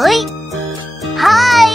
Hi! Hi!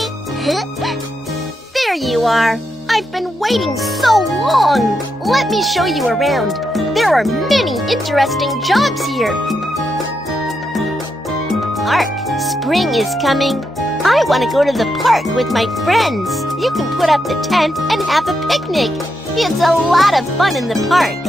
there you are! I've been waiting so long! Let me show you around. There are many interesting jobs here. Park, spring is coming. I want to go to the park with my friends. You can put up the tent and have a picnic. It's a lot of fun in the park.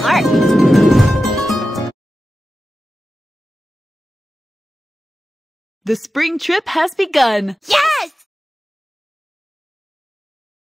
Park. The spring trip has begun. Yes!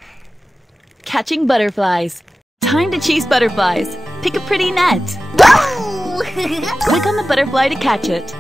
Catching butterflies. Time to chase butterflies. Pick a pretty net. Click on the butterfly to catch it.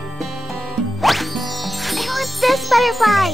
I want this butterfly!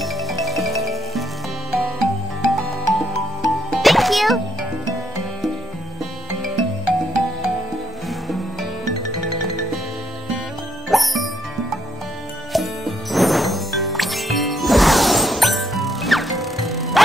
Thank you!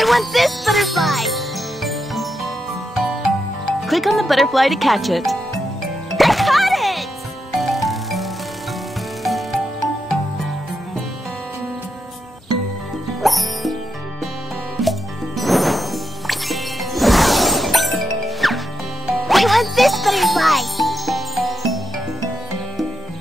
Want this butterfly! Click on the butterfly to catch it. I caught it! I want this butterfly!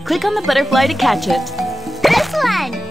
Click on the butterfly to catch it. This one!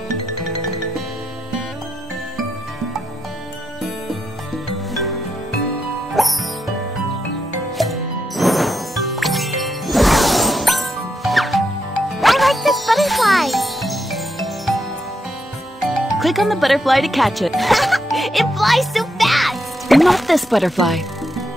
Click on the butterfly to catch it. it flies so fast! Not this butterfly.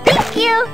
Thank you!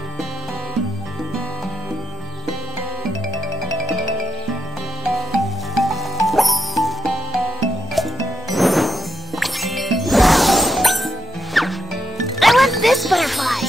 I want this butterfly!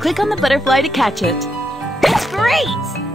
Click on the butterfly to catch it. It's great!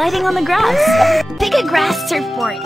Sliding on the grass. Pick a grass surfboard.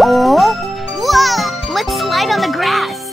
Oh! Whoa! Let's slide on the grass.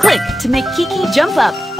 Click to make Kiki jump up.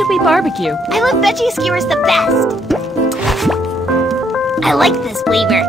Should we barbecue? I love veggie skewers the best! I like this flavor.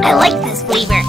I like this flavor.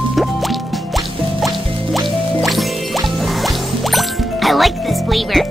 I like this flavor.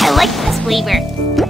I like this flavor.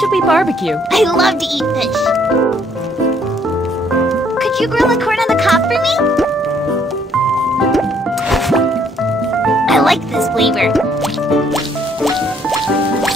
Should we barbecue? I love to eat fish. Could you grill a corn on the cob for me? I like this flavor.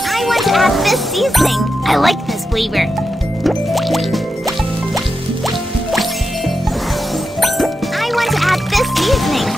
I want to add this seasoning. I like this flavor. I want to add this seasoning.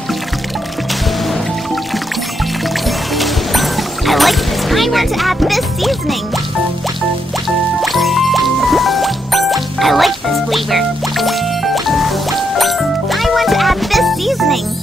I like this flavor. I want to add this seasoning. I want to add this seasoning.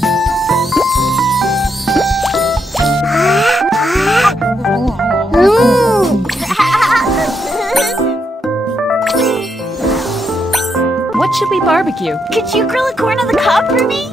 What should we barbecue? Could you grill a corn on the cob for me?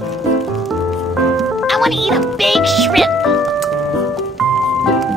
I want to eat a big shrimp.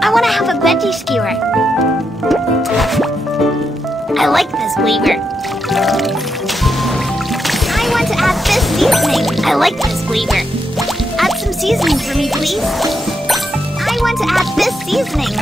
I want to have a veggie skewer. I like this flavor. To add this seasoning. I like this flavor. Add some seasoning for me, please. I want to add this seasoning.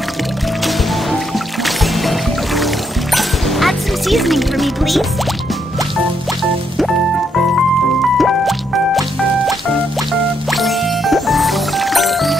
Add some seasoning for me, please.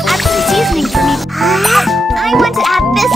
Add some seasoning for me. Ah, I want to add this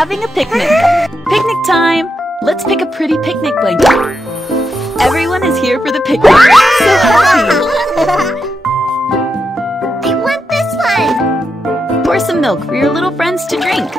Having a picnic. Picnic time! Let's pick a pretty picnic blanket. Everyone is here for the picnic. So happy! I want this one. Pour some milk for your little friends to drink.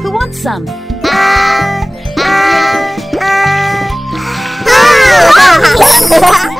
Who wants some? I uh, uh, uh.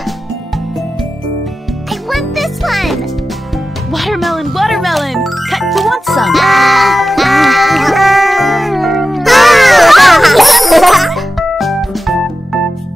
Watermelon, watermelon! Cut, who wants some?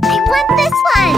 I want this one.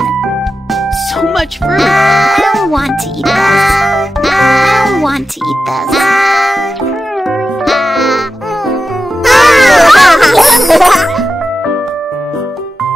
So much fruit! I don't want to eat this. I don't want to eat this.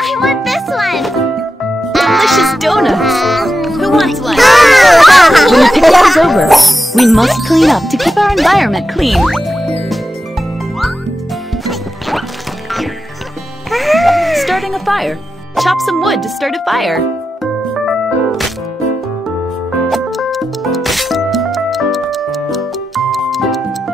I want this one. Delicious donuts! Who wants one? When the picnic is over, we must clean up to keep our environment clean. Ah. Starting a fire. Chop some wood to start a fire.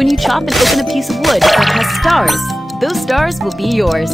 When you chop and open a piece of wood that has stars, those stars will be yours.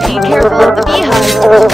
Be careful of the beehive.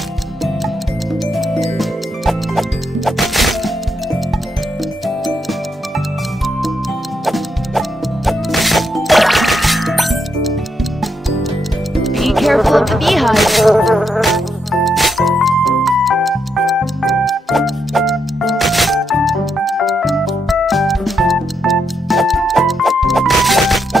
Be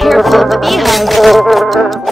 careful of the beehive.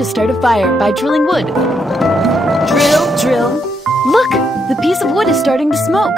To start a fire by drilling wood. Drill, drill. Look, the piece of wood is starting to smoke.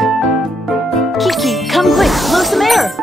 Kiki, come quick, blow some air.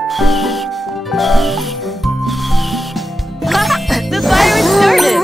the fire has started.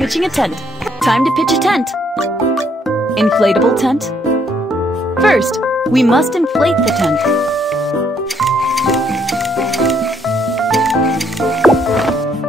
Pitching a tent. Time to pitch a tent. Inflatable tent. First, we must inflate the tent.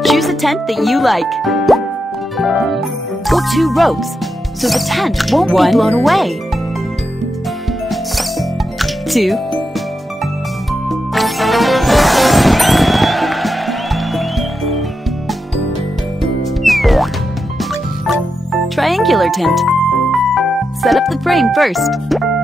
Choose a tent that you like. Pull two ropes so the tent won't One. be blown away. two, Triangular tent. Set up the frame first.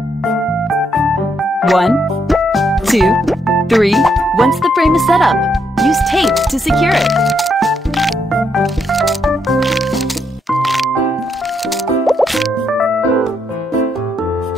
One, two, Three. Once the frame is set up, use tape to secure it.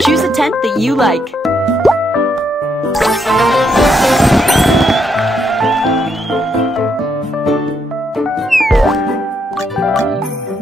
Choose a tent that you like.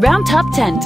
Round top tent.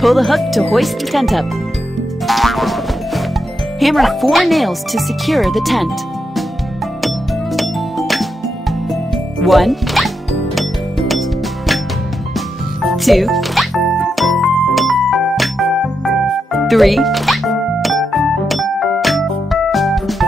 Pull the hook to hoist the tent up. Hammer four nails to secure the tent. one, two, Three.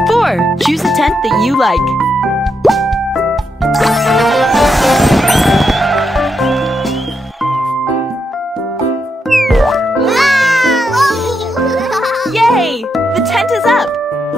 Four. Choose a tent that you like.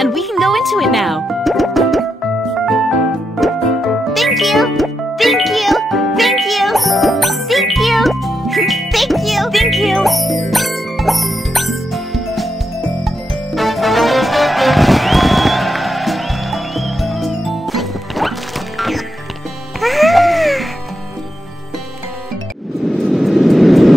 And we can go into it now.